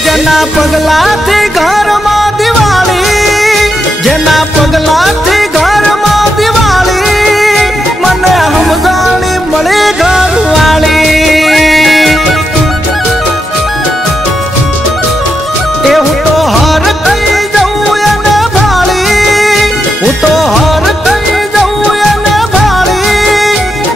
જેના પગલાથી ઘરમાં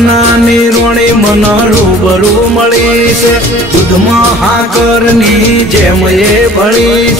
સપનાની રોણી મન રૂબરૂ મળી છે દૂધમાં હાકરની જેમ એ ભળી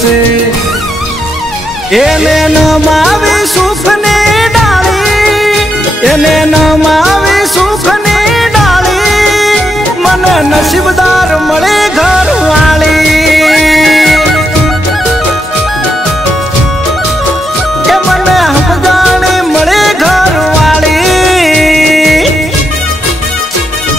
એને નમાવે સુખની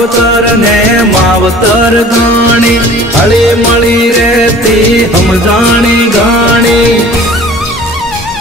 માવતર ને માવતર ગાણી. હળી મળી રહેતી સમજાણી ગાણી.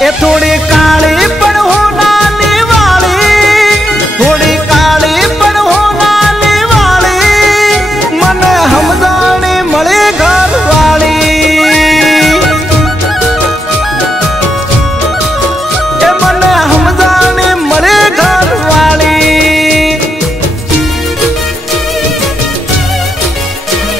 એ થોડી કાળી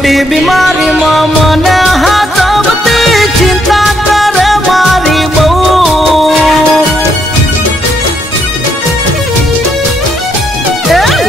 મોટી બીમારીમાં મને હાથવતી ચિંતા કરે મારી બહુ.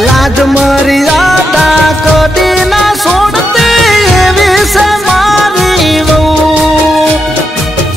લાજ મારી આદા કદી ના છોડતી એવી છે મારી બહુ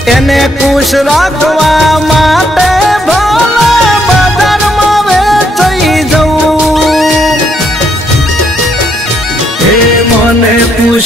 એને ખુશ રાખવા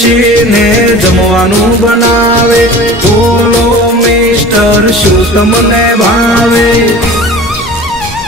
પૂછીને જમવાનું બનાવે. બોલો મિસ્ટર શું તમને ભાવે?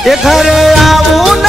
એ ઘરે આવું